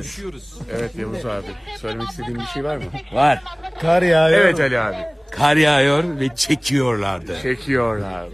Üşüyoruz. Evet Yavuz abi. Söylemek istediğin bir şey var mı? Var. Kar yağıyor. Evet Ali abi. Kar yağıyor ve çekiyorlardı. Çekiyorlar.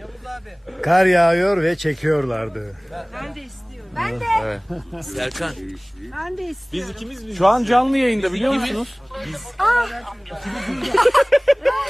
Kar yağıyor ve çekiyorlardı. Serkan. Biz ikimiz mi? Şu an canlı yayında biliyor musunuz?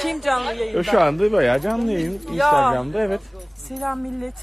Kim canlı yayında? Şu anda bayağı canlı yayın. Instagram'da evet. Selam millet.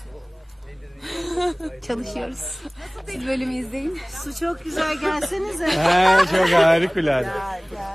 Çalışıyoruz. Siz bölümü izleyin. Su çok güzel gelsenize. He çok harikulade.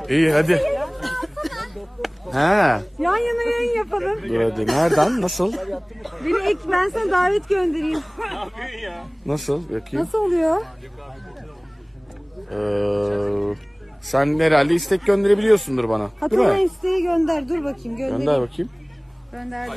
İyi hadi. Ha, Yan yana yayın yapalım. dur hadi. Nereden? Nasıl? Beni ek ben sana davet göndereyim. Nasıl? Bakayım. Nasıl oluyor? Ee, sen herhalde istek gönderebiliyorsundur bana. Değil Hatırla mi? isteği gönder. Dur bakayım göndereyim. Gönder bakayım. Gönderdim.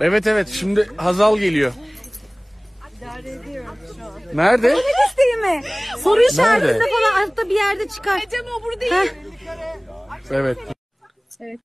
Evet evet şimdi Hazal geliyor. Nerede? İsteği mi? Soru Nerede? işaretinde falan altta bir yerde çıkar. Ecem o burada değil. Evet. Evet.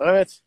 Evet.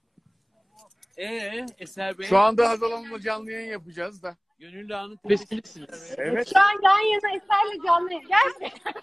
Ee Eser Bey. Şu anda Hazal Hanım'la canlı yayın yapacağız da. Gönüllü Ağa'nın tepesindesiniz. Evet. Şu an yan yana Eser'le canlı yayın. Gerçekten.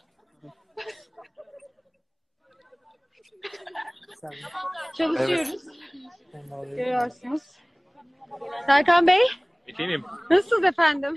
Çalışıyoruz. Görüyorsunuz. Serkan Bey. Efendim. Nasılsınız efendim?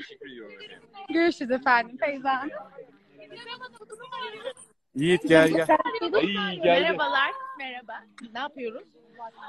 Görüşürüz efendim. Feyza Hanım. Yiğit gel gel. Ay geldi. Merhabalar. Merhaba. Ne yapıyoruz?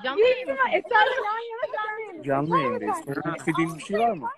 Canlı Eser'le yan yana canlı yayın. Canlı yayındayız. Söylemek istediğin bir şey var mı?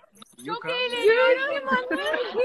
Çok eğleniyorum.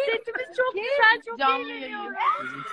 Setimiz çok güzel. Çok Canlı eğleniyorum.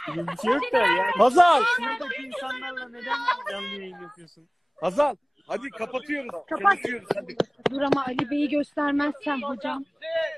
Bir şey yok da ya. Hazal! Şuradaki insanlarla neden canlı yayın yapıyorsun? Hazal! Hadi kapatıyoruz. Kapatıyoruz hadi. Dur ama Ali Bey'i göstermezsem hocam.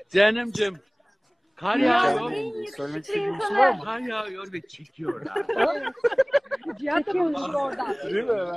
Cehennemcim. Kar yağıyor. Söylemek istediğin bir şey var mı? Kar yağıyor ve çekiyorlar. Cihat da konuşur oradan. Değil mi?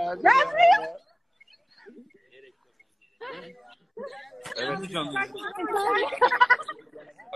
Evet. Canlı.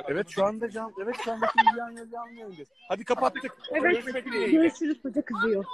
Evet şu anda can, evet şu anda yan canlı yayındayız. Hadi kapattık. Evet. Görüşmek dileğiyle. Görüşürüz hoca kızıyor.